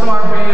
Kumar Bey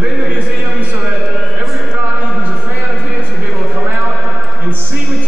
within the museum so that every guy who's a fan of his will be able to come out and see what